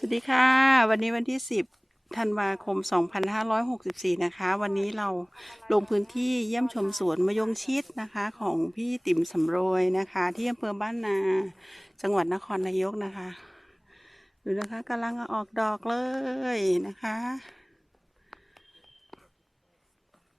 สวัสดีค่ะ วันนี้วันที่ 10ธันวาคม 2564 นะคะ วันนี้เราลงพื้นที่เยี่ยมชมสวนมะยงชิดนะคะ ของพี่ติ๋มสำโรยนะคะ ที่อำเภอบ้านนา จังหวัดนครนายกนะคะดูนะคะกำลังออกดอกเลยนะคะ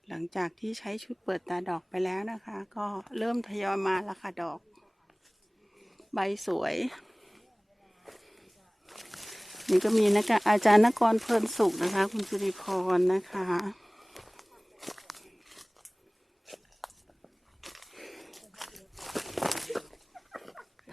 หลังจากที่ใช้ชุดเปิดตาดอกไปแล้วนะคะ ก็เริ่มทยอยมาแล้วค่ะดอก ใบสวย นี่ก็มีนะคะอาจารย์นกรเพลินสุขนะคะ คุณสิริพรนะคะ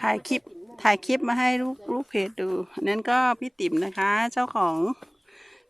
ถ่ายคลิปถ่ายคลิปมาให้ลูกลูกเพจดูนนั้นก็พี่ติ๋มนะคะ เจ้าของ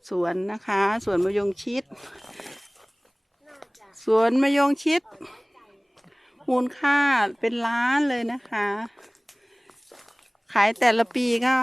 สวนนะคะสวนมะยงชิด สวนมะยงชิด มูลค่าเป็นล้านเลยนะคะ ขายแต่ละปีก็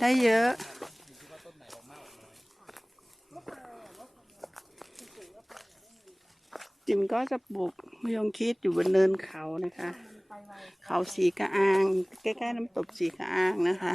ได้เยอะ จิมก็จะปลูกมะยงคิดอยู่บนเนินเขานะคะ เขาสีกระอาง ใกล้ๆน้ำตกสีกระอางนะคะ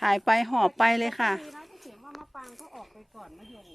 ถ่ายไปหอบไปเลยค่ะดีนะที่เขียนว่ามะปรางก็ออกไปก่อนมะยง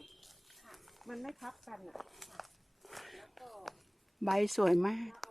มันไม่ทับกันอะใบสวยมาก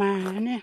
มาแล้วเนี่ย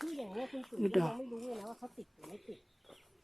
คืออย่างเงี้ยคุณติ๋มดูดอกยังไม่รู้เลยนะว่าเขาติดหรือไม่ติด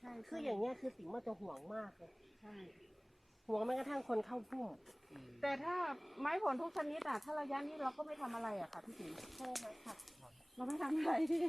ใช่คืออย่างเงี้ยคือติ๋มมันจะห่วงมากเลยใช่ห่วงแม้กระทั่งคนเข้าพุ่มแต่ถ้าไม้ผลทุกชนิดอะถ้าระยะนี้เราก็ไม่ทำอะไรอะค่ะพี่ติ๋มใช่ไหมค่ะเราไม่ทำอะไรที่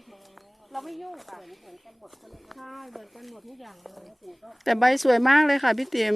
เราไม่ยุ่งอะเหมือนกันหมดใช่เหมือนกันหมดทุกอย่างเลยติ๋มก็แต่ใบสวยมากเลยค่ะพี่ติ๋ม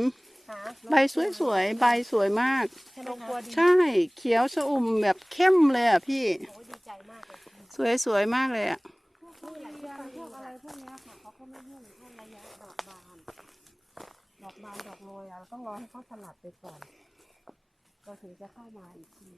หาใบสวยๆใบสวยมาก ใช่ไหมคะใช่เขียวชอุ่มแบบเข้มเลยอะพี่ โอ้ยดีใจมากเลย สวยๆมากเลยอะพวกทุเรียนพวกอะไรพวกเนี้ยค่ะเขาก็ไม่ยุ่งแค่ระยะดอกบาน ดอกบานดอกโรยอะเราต้องรอให้เขาสลัดไปก่อนเราถึงจะเข้ามาอีกที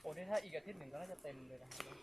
โอ้นี่ถ้าอีกอาทิตย์หนึ่งก็น่าจะเต็มเลยนะครับ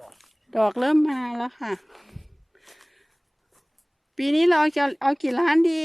ดอกดอกเริ่มมาแล้วค่ะ ปีนี้เราจะเอากี่ล้านดี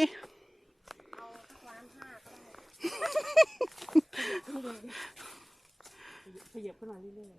เอาสักล้านห้าก็ได้ขยับขึ้นมาเรื่อย